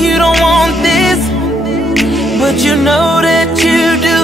you don't want this, but you know that you do.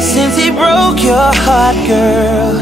Since he broke your heart, girl,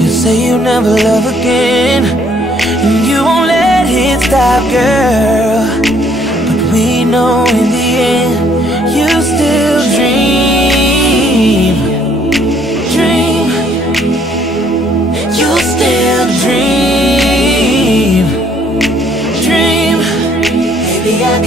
you say you never love again, and you won't let it stop, girl. But we know in the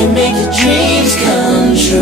can make your dreams come true.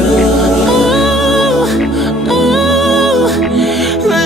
Ooh, ooh,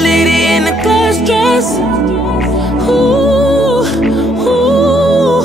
lady in the glass dress. Ooh, ooh.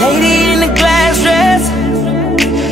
Lady in the glass dress.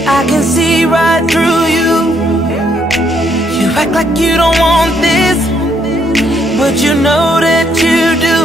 I can see right through you. You act like you don't want this, but you know that you do.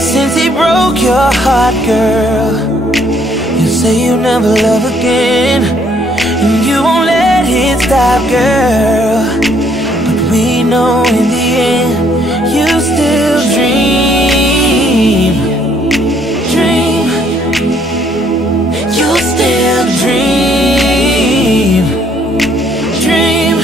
Since he broke your heart, girl, you say you never love again, and you won't let it stop, girl. But we know in the end, you still dream, dream. You still dream, dream.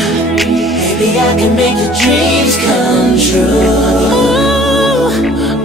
Maybe I can make your dreams come true. Ooh,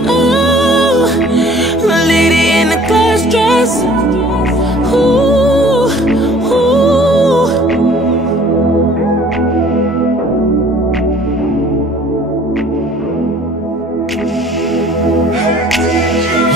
ooh, lady in the dress. Ooh, ooh.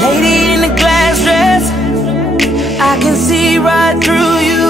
Lady in the glass dress. I can see right through you.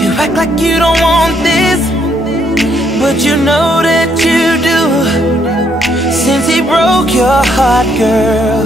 You act like you don't want this, but you know that you your heart, girl,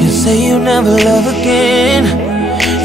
you say you never love again,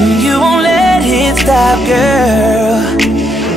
and you won't let it stop, girl.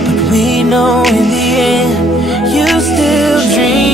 But we know in the end, you still dream,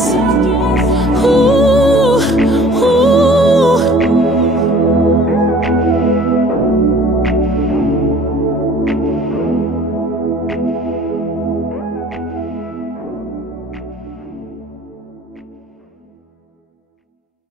glass